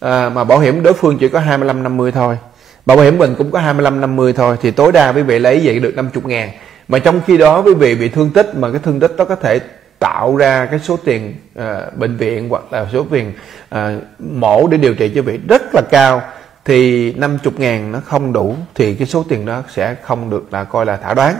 À, mà bảo hiểm đối phương chỉ có 25 50 thôi. Bảo hiểm mình cũng có 25 50 thôi thì tối đa quý vị lấy vậy được 50 ngàn. Mà trong khi đó quý vị bị thương tích mà cái thương tích đó có thể tạo ra cái số tiền à, bệnh viện hoặc là số tiền à, mổ để điều trị cho vị rất là cao thì 50 ngàn nó không đủ thì cái số tiền đó sẽ không được là coi là thả đoán.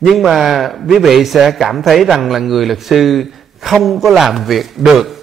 Nhưng mà quý vị sẽ cảm thấy rằng là người luật sư không có làm việc được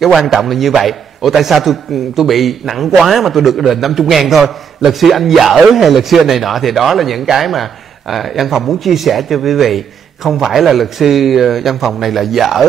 cái quan trọng là như vậy. Ủa tại sao tôi tôi bị nặng quá mà tôi được đền 50 ngàn thôi? Luật sư anh dở hay luật sư này nọ thì đó là những cái mà à, văn phòng muốn chia sẻ cho quý vị. Không phải là luật sư ờ, văn phòng này là dở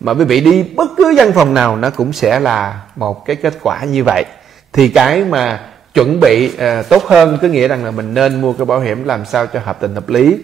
mà quý vị đi bất cứ văn phòng nào nó cũng sẽ là một cái kết quả như vậy. Thì cái mà chuẩn bị à, tốt hơn có nghĩa rằng là mình nên mua cái bảo hiểm làm sao cho hợp tình hợp lý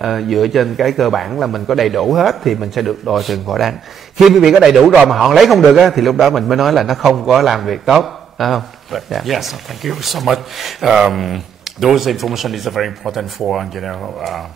uh, dựa trên cái cơ bản là mình có đầy đủ hết thì mình sẽ được đòi tiền thỏa đáng khi quý vị có đầy đủ rồi mà họ lấy không được á, thì lúc đó mình mới nói là nó không có làm việc tốt phải không. Yeah. Yes, thank you so much. Um, those information is very important for you know uh,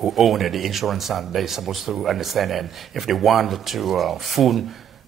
who own the insurance and they're supposed to understand and if they want to uh, full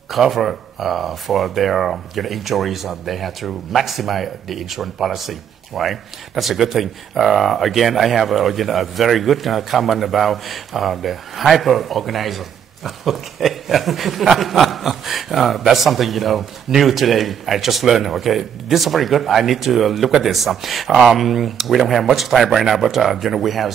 cover uh, for their you know, injuries, uh, they have to maximize the insurance policy. Right, that's a good thing. Uh, again, I have a, you know, a very good uh, comment about uh, the hyper organizer. Okay, uh, that's something you know new today. I just learned. Okay, this is very good. I need to look at this. Um, we don't have much time right now, but you know we have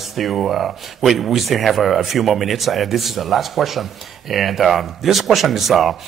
still we, we still have a, a few more minutes. And this is the last question. And um, this question is uh,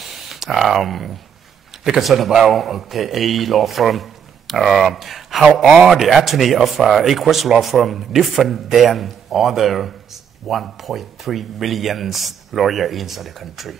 um, the concern about okay, a law firm. Uh, how are the attorney of uh, Agruss law firm different than other 1.3 million lawyers in the country?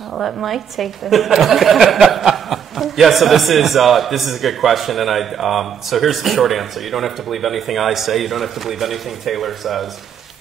I'll let Mike take this. yeah, so this is uh, this is a good question, and I um, so here's the short answer. You don't have to believe anything I say. You don't have to believe anything Taylor says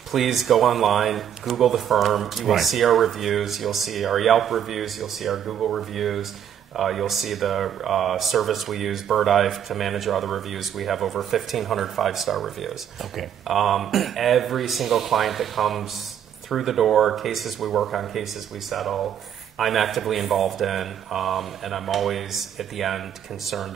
please go online, Google the firm. You will right. see our reviews. You'll see our Yelp reviews. You'll see our Google reviews. Uh, you'll see the uh, service we use, Birdeye, to manage our other reviews. We have over 1,500 five-star reviews. Okay. Um, every single client that comes through the door, cases we work on, cases we settle, I'm actively involved in, um, and I'm always at the end concerned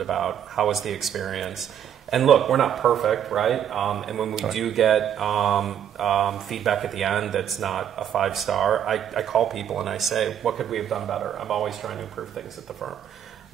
about how was the experience and look, we're not perfect, right? Um, and when we right. do get um, um, feedback at the end that's not a five star, I, I, call people and I say, what could we have done better? I'm always trying to improve things at the firm.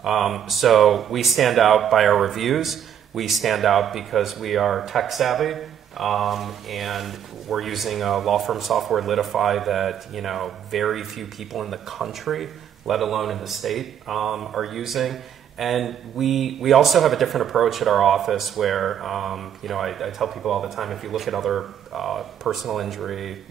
Um, so we stand out by our reviews. We stand out because we are tech savvy. Um, and we're using a law firm software, Litify, that you know very few people in the country, let alone in the state, um, are using. And we, we also have a different approach at our office where, um, you know, I, I, tell people all the time, if you look at other uh, personal injury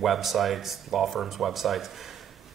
websites, law firms' websites,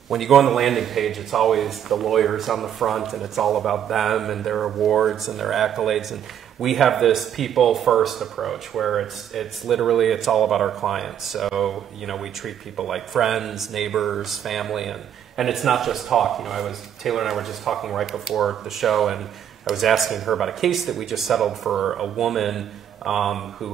when you go on the landing page, it's always the lawyers on the front and it's all about them and their awards and their accolades. And we have this people first approach where it's, it's literally, it's all about our clients. So, you know, we treat people like friends, neighbors, family, and and it's not just talk. You know, I was Taylor and I were just talking right before the show, and I was asking her about a case that we just settled for a woman um, who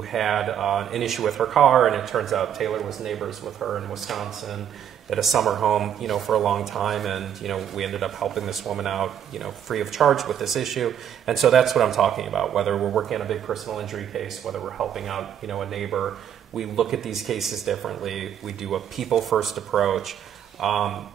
had uh, an issue with her car, and it turns out Taylor was neighbors with her in Wisconsin at a summer home, you know, for a long time, and you know, we ended up helping this woman out, you know, free of charge with this issue, and so that's what I'm talking about. Whether we're working on a big personal injury case, whether we're helping out, you know, a neighbor, we look at these cases differently. We do a people first approach. Um,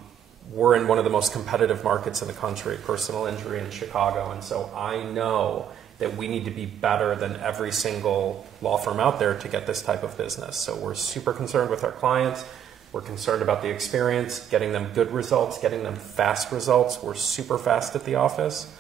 we're in one of the most competitive markets in the country, personal injury in Chicago, and so I know that we need to be better than every single law firm out there to get this type of business. So we're super concerned with our clients. We're concerned about the experience, getting them good results, getting them fast results. We're super fast at the office.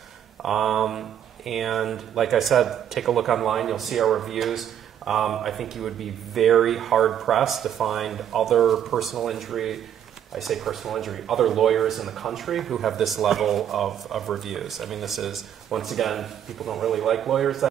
Um, and like I said, take a look online. You'll see our reviews. Um, I think you would be very hard pressed to find other personal injury, I say personal injury, other lawyers in the country who have this level of, of reviews. I mean, this is, once again, people don't really like lawyers that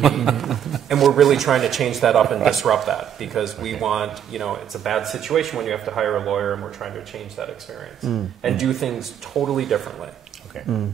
and we're really trying to change that up and disrupt that because we want, you know, it's a bad situation when you have to hire a lawyer and we're trying to change that experience mm. and mm. do things totally differently. Okay. Mm.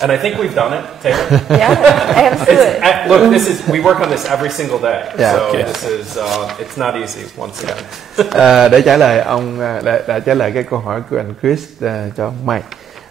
And I think we've done it, Taylor. Yeah, absolutely. uh, look, this is we work on this every single day. Yeah, so okay. this is uh, it's not easy once again. Ờ, để trả lời ông ờ, để, để trả lời cái câu hỏi của anh Chris ờ, cho ông Mike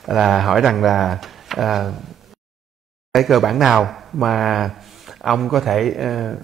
là hỏi rằng là ờ, cái cơ bản nào mà ông có thể ờ,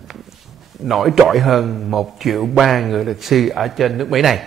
nổi trội hơn một triệu ba người luật sư ở trên nước Mỹ này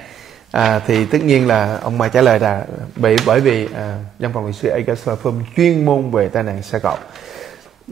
à, thì tất nhiên là ông mai trả lời là bị bởi vì à, văn phòng luật sư Agas Firm chuyên môn về tai nạn xe cộ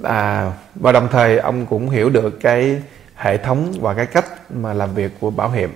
à, và đồng thời ông cũng hiểu được cái hệ thống và cái cách mà làm việc của bảo hiểm.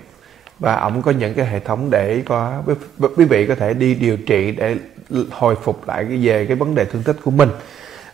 Và ông có những cái hệ thống để có quý vị có thể đi điều trị để hồi phục lại cái về cái vấn đề thương tích của mình.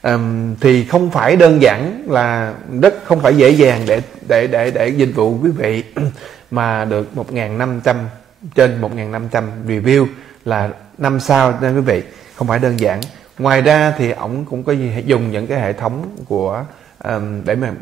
Ừm, thì không phải đơn giản là rất không phải dễ dàng để để để để dịch vụ quý vị mà được 1.500 trên 1.500 review là năm sao nên quý vị. Không phải đơn giản. Ngoài ra thì ổng cũng có gì- dùng những cái hệ thống của um, để mà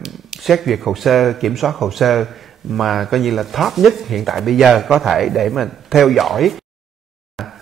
xét duyệt hồ sơ kiểm soát hồ sơ mà coi như là top nhất hiện tại bây giờ có thể để mà theo dõi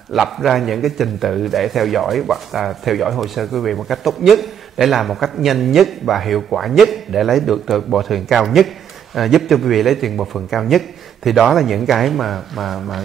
lập ra những cái trình tự để theo dõi hoặc là theo dõi hồ sơ quý vị một cách tốt nhất để làm một cách nhanh nhất và hiệu quả nhất để lấy được từ bồi thường cao nhất à, giúp cho quý vị lấy tiền bồi phần cao nhất. Thì đó là những cái mà mà mà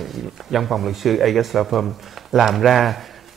văn phòng luật sư Agus Law Firm làm ra.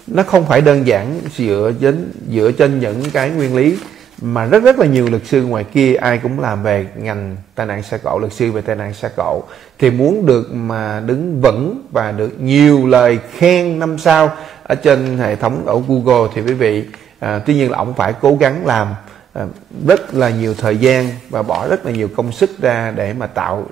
Nó không phải đơn giản dựa trên dựa trên những cái nguyên lý mà rất rất là nhiều luật sư ngoài kia ai cũng làm về ngành tai nạn xe cộ luật sư về tai nạn xe cộ. Thì muốn được mà đứng vững và được nhiều lời khen năm sao ở trên hệ thống ở Google thì quý vị à, tuy nhiên là ông phải cố gắng làm. Ờ, rất là nhiều thời gian và bỏ rất là nhiều công sức ra để mà tạo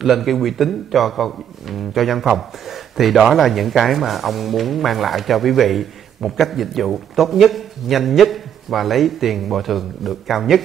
lên cái uy tín cho con ừ, cho văn phòng. Thì đó là những cái mà ông muốn mang lại cho quý vị một cách dịch vụ tốt nhất nhanh nhất và lấy tiền bồi thường được cao nhất.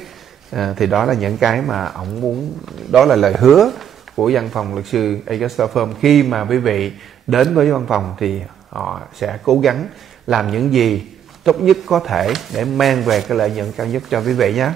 À, thì đó là những cái mà ông muốn đó là lời hứa của văn phòng luật sư Augusta Firm khi mà quý vị đến với văn phòng thì họ sẽ cố gắng làm những gì tốt nhất có thể để mang về cái lợi nhuận cao nhất cho quý vị nhé.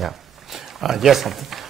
Yeah. Uh, yes.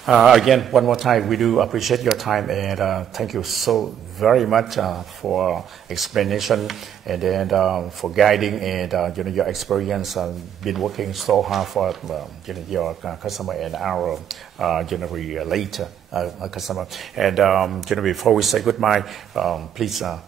Uh, again, one more time, we do appreciate your time and uh, thank you so very much uh, for explanation and then uh, for guiding and uh, you know your experience. Uh, been working so hard for um, you know your uh, customer and our uh, you know later uh, customer. And um, you know before we say goodbye, um, please uh,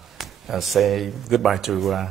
uh, say goodbye to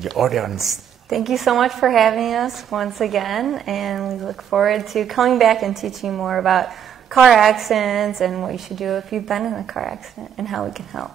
your audience. Thank you so much for having us once again, and we look forward to coming back and teaching more about car accidents and what you should do if you've been in a car accident and how we can help.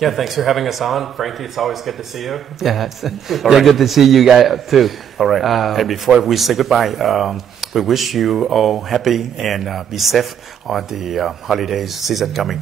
Yeah, thanks for having us on, Frankie. It's always good to see you. Yeah, yeah right. good to see you guys too. All right. Uh, and before we say goodbye, um, we wish you all happy and uh, be safe on the uh, holiday season coming.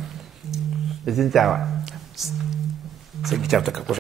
Xin chào ạ. Xin chào tất cả quý vị.